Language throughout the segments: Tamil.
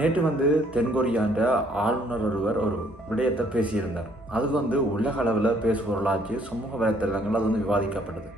நேற்று வந்து தென்கொரியான்ற ஆளுநர் ஒருவர் ஒரு விடயத்தை பேசியிருந்தார். அது வந்து உலக அளவில் பேசுபொருளாச்சு சமூக வலைத்தளங்கள் அது வந்து விவாதிக்கப்பட்டது.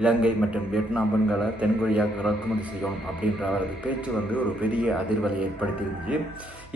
இலங்கை மற்றும் வியட்நாம் பெண்களை தென்கொரியாவுக்கு இறக்குமதி செய்யணும் அப்படின்ற அவரது பேச்சு வந்து ஒரு பெரிய அதிர்வலை ஏற்படுத்தியிருந்துச்சு.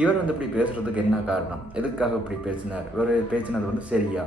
இவர் வந்து இப்படி பேசுகிறதுக்கு என்ன காரணம்? எதுக்காக இப்படி பேசினார்? இவர் பேசினது வந்து சரியா?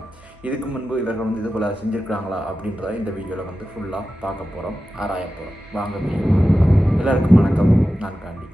இதுக்கு முன்பு இவர்கள் வந்து இது போல செஞ்சுருக்காங்களா அப்படின்றத இந்த வீடியோவில் வந்து ஃபுல்லாக பார்க்க போகிறோம் ஆராய போகிறோம் வாங்க வீடியோ எல்லாருக்கும் வணக்கம். நான் காண்டி.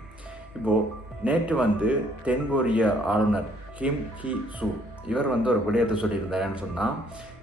இப்போது நேற்று வந்து தென்கொரிய ஆளுநர் கிம் ஹி சு இவர் வந்து ஒரு விடயத்தை சொல்லியிருந்தாருன்னு சொன்னால்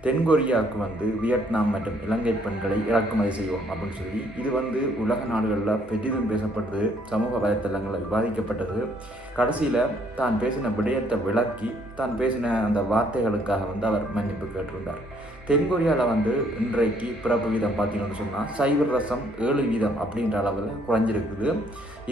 தென்கொரியாவுக்கு வந்து வியட்நாம் மற்றும் இலங்கை பெண்களை இறக்குமதி செய்வோம் அப்படின்னு சொல்லி இது வந்து உலக நாடுகளில் பெரிதும் பேசப்பட்டது சமூக வலைத்தளங்களில் விவாதிக்கப்பட்டது. கடைசியில் தான் பேசின விடயத்தை விளக்கி தான் பேசின அந்த வார்த்தைகளுக்காக வந்து அவர் மன்னிப்பு கேட்டிருந்தார். தென்கொரியாவில் வந்து இன்றைக்கு பிறப்பு வீதம் பார்த்தீங்கன்னு சொன்னால் சைவர் ரசம் ஏழு வீதம் அப்படின்ற அளவில் குறைஞ்சிருக்குது.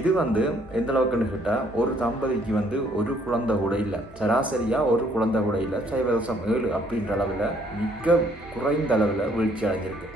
இது வந்து எந்த அளவுக்குன்னு கேட்டால் ஒரு தம்பதிக்கு வந்து ஒரு குழந்தை கூட இல்லை சராசரியாக ஒரு குழந்தை கூட இல்லை சைவ ரசம் ஏழு அப்படின்ற அளவில் மிக குறைந்த அளவில் வீழ்ச்சி அடைஞ்சிருக்கு.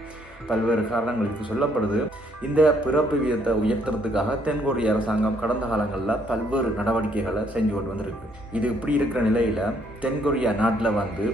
பல்வேறு காரணங்களுக்கு சொல்லப்படுது. இந்த பிறப்பு வீதத்தை உயர்த்துறதுக்காக தென்கொரிய அரசாங்கம் கடந்த காலங்களில் பல்வேறு நடவடிக்கைகளை செஞ்சு கொண்டு வந்திருக்கு. இது இப்படி இருக்கிற நிலையில் தென்கொரியா நாட்டில் வந்து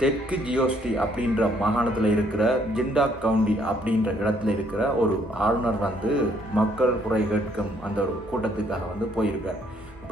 தெற்கு ஜியோஸ்டி அப்படின்ற மாகாணத்தில் இருக்கிற ஜிண்டா கவுண்டி அப்படின்ற இடத்துல இருக்கிற ஒரு ஆளுநர் வந்து மக்கள் குறை கேட்கும் அந்த ஒரு கூட்டத்துக்காக வந்து போயிருக்கார்.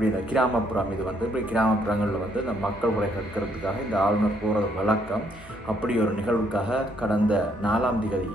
இப்படி இந்த கிராமப்புறம் இது வந்து இப்படி கிராமப்புறங்களில் வந்து இந்த மக்கள் உரை கற்கிறதுக்காக இந்த ஆளுநர் போகிறது வழக்கம். அப்படி ஒரு நிகழ்வுக்காக கடந்த நாலாம் திகதி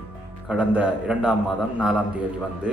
கடந்த இரண்டாம் மாதம் நாலாம் தேதி வந்து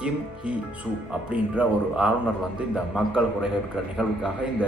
கிம் ஹி சு அப்படின்ற ஒரு ஆளுநர் வந்து இந்த மக்கள் குறை கேட்கிற நிகழ்வுக்காக இந்த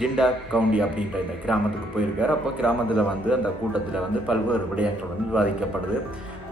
ஜிண்டா கவுண்டி அப்படின்ற இந்த கிராமத்துக்கு போயிருக்கார். அப்போ கிராமத்தில் வந்து அந்த கூட்டத்தில் வந்து பல்வேறு விடயங்கள் வந்து விவாதிக்கப்படுது.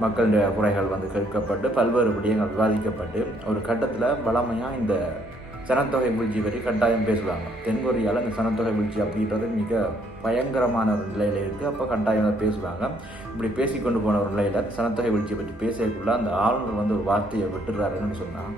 மக்களுடைய குறைகள் வந்து கேட்கப்பட்டு பல்வேறு விடயங்கள் விவாதிக்கப்பட்டு ஒரு கட்டத்தில் வளமையாக இந்த சனத்தொகை வீழ்ச்சி பற்றி கட்டாயம் பேசுவாங்க. தென்கொரியாவில் இந்த சனத்தொகை வீழ்ச்சி அப்படின்றது மிக பயங்கரமான ஒரு நிலையில் இருக்குது அப்போ கட்டாயம் பேசுவாங்க. இப்படி பேசிக்கொண்டு போன ஒரு நிலையில் சனத்தொகை வீழ்ச்சியை பற்றி பேசக்குள்ள அந்த ஆளுநர் வந்து ஒரு வார்த்தையை விட்டுறாருன்னு சொன்னால்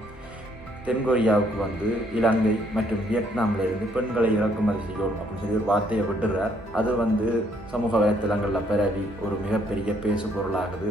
தென்கொரியாவுக்கு வந்து இலங்கை மற்றும் வியட்நாமில் இருந்து பெண்களை இறக்குமதி செய்யணும் அப்படின்னு சொல்லி ஒரு வார்த்தையை விட்டுறார் அது வந்து சமூக வலைத்தளங்களில் பரவி ஒரு மிகப்பெரிய பேசு பொருளாகுது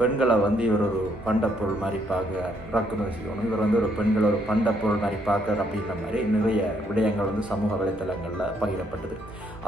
பெண்களை வந்து இவர் ஒரு பண்டப்பொருள் மாதிரி பார்க்குறார் இறக்குமதி செய்யணும். இவர் வந்து ஒரு பெண்களை ஒரு பண்டப்பொருள் மாதிரி பார்க்குறார் அப்படின்ற மாதிரி நிறைய விடயங்கள் வந்து சமூக வலைத்தளங்களில் பகிரப்பட்டது.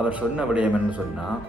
அவர் சொன்ன விடயம் என்னன்னு சொன்னால்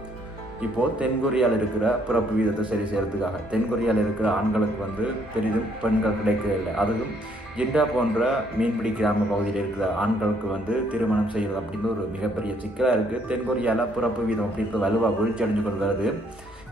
இப்போது தென்கொரியாவில் இருக்கிற பிறப்பு வீதத்தை சரி செய்கிறதுக்காக தென்கொரியாவில் இருக்கிற ஆண்களுக்கு வந்து பெரிதும் பெண்கள் கிடைக்கவில்லை அதுவும் ஜிண்டா போன்ற மீன்பிடி கிராம பகுதியில் இருக்கிற ஆண்களுக்கு வந்து திருமணம் செய்கிறது அப்படின்னு ஒரு மிகப்பெரிய சிக்கலாக இருக்குது தென்கொரியாவில் பிறப்பு வீதம் அப்படின்றது வலுவாக வீழ்ச்சி அடைஞ்சு கொண்டு வருது.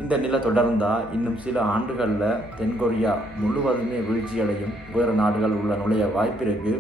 இந்த நிலை தொடர்ந்தால் இன்னும் சில ஆண்டுகளில் தென்கொரியா முழுவதுமே வீழ்ச்சியடையும். வேறு நாடுகள் உள்ள நுழைய வாய்ப்பிற்கு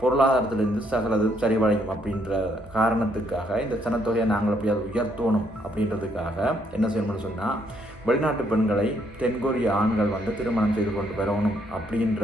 பொருளாதாரத்திலிருந்து சகலது சரிவடையும் அப்படின்ற காரணத்துக்காக இந்த சனத்தொகையை நாங்கள் எப்படியாவது உயர்த்தணும் அப்படின்றதுக்காக என்ன செய்யணும்னு சொன்னால் வெளிநாட்டு பெண்களை தென்கொரிய ஆண்கள் வந்து திருமணம் செய்து கொண்டு வரணும் அப்படின்ற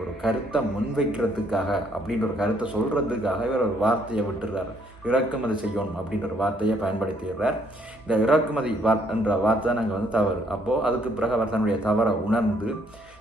ஒரு கருத்தை முன்வைக்கிறதுக்காக அப்படின்ற ஒரு கருத்தை சொல்கிறதுக்காக இவர் ஒரு வார்த்தையை விட்டுறார். இறக்குமதி செய்யணும் அப்படின்ற ஒரு வார்த்தையை பயன்படுத்திடுறார். இந்த இறக்குமதி வார் என்ற வார்த்தை தான் நாங்கள் வந்து தவறு. அப்போது அதுக்கு பிறகு அவர் தன்னுடைய தவறை உணர்ந்து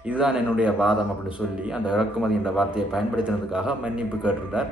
இதுதான் என்னுடைய வாதம் அப்படின்னு சொல்லி அந்த இறக்குமதி என்ற வார்த்தையை பயன்படுத்தினதுக்காக மன்னிப்பு கேட்டிருந்தார்.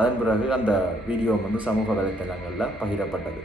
அதன் பிறகு அந்த வீடியோ வந்து சமூக வலைத்தளங்களில் பகிரப்பட்டது.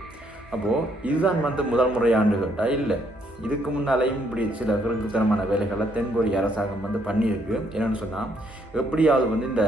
அப்போது இதுதான் வந்து முதல் முறையாண்டு கேட்டால் இல்லை. இதுக்கு முன்னாலேயும் இப்படி சில கிறுக்குத்தனமான வேலைகளை தென்கொரிய அரசாங்கம் வந்து பண்ணியிருக்கு. என்னென்னு சொன்னால் எப்படியாவது வந்து இந்த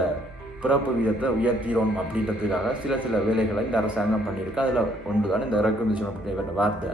பிறப்பு வீதத்தை உயர்த்திடணும் அப்படின்றதுக்காக சில சில வேலைகளை இந்த அரசாங்கம் பண்ணியிருக்கு. அதில் ஒன்று தான் இந்த இறக்குமதி செய்யணும் அப்படின்ற வார்த்தை.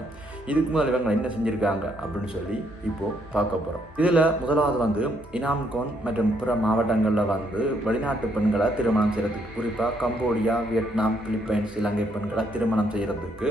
இதுக்கு முதல் இவங்க என்ன செஞ்சுருக்காங்க அப்படின்னு சொல்லி இப்போது பார்க்க போகிறோம் இதில் முதலாவது வந்து இனாம்கோன் மற்றும் பிற மாவட்டங்களில் வந்து வெளிநாட்டு பெண்களை திருமணம் செய்கிறதுக்கு குறிப்பாக கம்போடியா வியட்நாம் பிலிப்பைன்ஸ் இலங்கை பெண்களை திருமணம் செய்கிறதுக்கு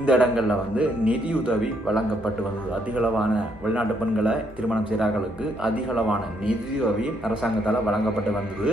இந்த இடங்களில் வந்து நிதியுதவி வழங்கப்பட்டு வந்தது. அதிகளவான வெளிநாட்டு பெண்களை திருமணம் செய்கிறார்களுக்கு அதிகளவான நிதியுதவி அரசாங்கத்தால் வழங்கப்பட்டு வந்தது.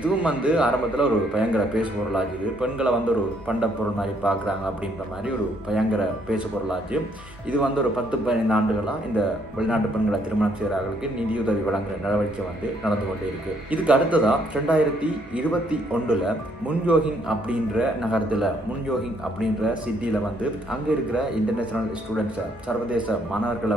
இதுவும் வந்து ஆரம்பத்தில் ஒரு பயங்கர பேசு பொருளாச்சுது பெண்களை வந்து ஒரு பண்டப்பொருள் மாதிரி பார்க்குறாங்க அப்படின்ற மாதிரி ஒரு பயங்கர பேசு பொருளாச்சு இது வந்து ஒரு பத்து பதினைந்து ஆண்டுகளாக இந்த வெளிநாட்டு பெண்களை திருமணம் செய்கிறார்களுக்கு நிதியுதவி வழங்குற நடவடிக்கை வந்து நடந்து கொண்டே இருக்கு. இதுக்கு அடுத்ததாக ரெண்டாயிரத்தி இருபத்தி ஒன்றில் முன்யோகிங் அப்படின்ற நகரத்தில் முன்யோகிங் அப்படின்ற சிட்டியில் வந்து அங்கே இருக்கிற இன்டர்நேஷ்னல் ஸ்டூடெண்ட்ஸை சர்வதேச மாணவர்களை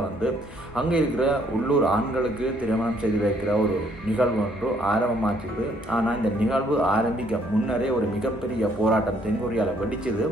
வந்து அங்கே இருக்கிற உள்ளூர் ஆண்களுக்கு திருமணம் செய்து வைக்கிற ஒரு நிகழ்வு ஒன்று ஆரம்பமாச்சுது ஆனால் இந்த நிகழ்வு ஆரம்பிக்க முன்னரே ஒரு மிகப்பெரிய போராட்டம் தென்கொரியாவில் வெடிச்சது.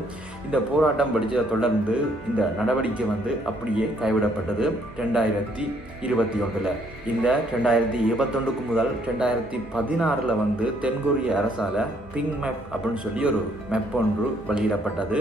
இந்த போராட்டம் வெடிச்சதை தொடர்ந்து இந்த நடவடிக்கை வந்து அப்படியே கைவிடப்பட்டது ரெண்டாயிரத்தி இருபத்தி ஒன்றில் இந்த ரெண்டாயிரத்தி இருபத்தொண்டுக்கு முதல் ரெண்டாயிரத்தி பதினாறில் வந்து தென்கொரிய அரசால் பிங்க் மேப் அப்படின்னு சொல்லி ஒரு மேப் ஒன்று வெளியிடப்பட்டது.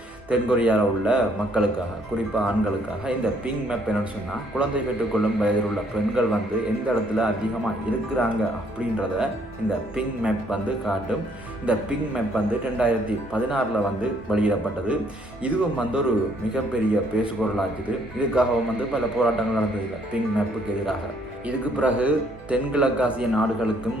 தென்கொரியாவில் உள்ள மக்களுக்காக குறிப்பாக ஆண்களுக்காக இந்த பிங்க் மேப் என்னன்னு சொன்னால் குழந்தை பெற்றுக்கொள்ளும் வயதில் உள்ள பெண்கள் வந்து எந்த இடத்துல அதிகமாக இருக்கிறாங்க அப்படின்றத இந்த பிங்க் மேப் வந்து காட்டும். இந்த பிங் மேப் வந்து ரெண்டாயிரத்தி பதினாறில் வந்து வெளியிடப்பட்டது. இதுவும் வந்து ஒரு மிகப்பெரிய பேசுபொருளாக்குது இதுக்காகவும் வந்து பல போராட்டங்கள் நடந்ததில்லை பிங் மேப்புக்கு எதிராக. இதுக்கு பிறகு தென்கிழக்காசிய நாடுகளுக்கும்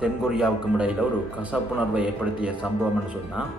தென்கொரியாவுக்கும் இடையில் ஒரு கசப்புணர்வை ஏற்படுத்திய சம்பவம்னு சொன்னால்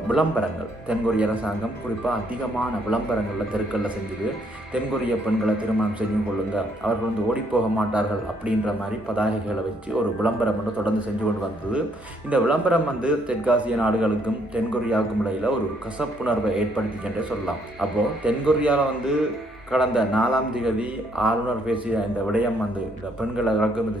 விளம்பரங்கள். தென்கொரிய அரசாங்கம் குறிப்பாக அதிகமான விளம்பரங்களில் தெருக்களில் செஞ்சுது. தென்கொரிய பெண்களை திருமணம் செஞ்சு கொள்ளுங்க. அவர்கள் வந்து ஓடிப்போக மாட்டார்கள் அப்படின்ற மாதிரி பதாகைகளை வச்சு ஒரு விளம்பரம் வந்து தொடர்ந்து செஞ்சு கொண்டு வந்தது. இந்த விளம்பரம் வந்து தெற்காசிய நாடுகளுக்கும் தென்கொரியாவுக்கும் இடையில் ஒரு கசப்புணர்வை ஏற்படுத்திக்கின்றே சொல்லலாம். அப்போது தென்கொரியாவில் வந்து கடந்த நாலாம் திகதி ஆளுநர் பேசிய இந்த விடயம் வந்து இந்த பெண்களை இறக்குமதி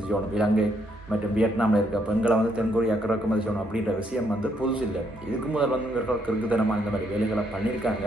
செய்யணும். இலங்கை மற்றும் வியட்நாமில் இருக்க பெண்களை வந்து தென்கொரியா இறக்குமதி செய்யணும் அப்படின்ற விஷயம் வந்து புதுசு இல்லை. இதுக்கு முதல் வந்து இவர்கள் கிறுக்குத்தனமாக இந்த மாதிரி வேலைகளை பண்ணியிருக்காங்க.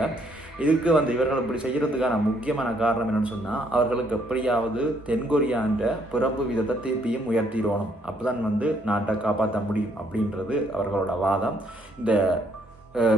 இதுக்கு வந்து இவர்கள் இப்படி செய்கிறதுக்கான முக்கியமான காரணம் என்னென்னு சொன்னால் அவர்களுக்கு எப்படியாவது தென்கொரியான்ற பிறப்பு விதத்தை திருப்பியும் உயர்த்திடணும். அப்போ தான் வந்து நாட்டை காப்பாற்ற முடியும் அப்படின்றது அவர்களோட வாதம். இந்த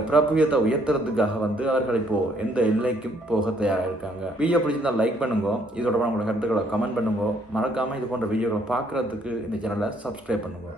பிரபுயத்தை உயர்த்துறதுக்காக வந்து அவர்கள் இப்போது எந்த எல்லைக்கும் போக தயாராக இருக்காங்க. வீடியோ பிடிச்சிருந்தா லைக் பண்ணுங்க. இதோட உங்களோட கருத்துக்களை கமெண்ட் பண்ணுங்க. மறக்காமல் இது போன்ற வீடியோக்களை பார்க்குறதுக்கு இந்த சேனலை சப்ஸ்கிரைப் பண்ணுங்க.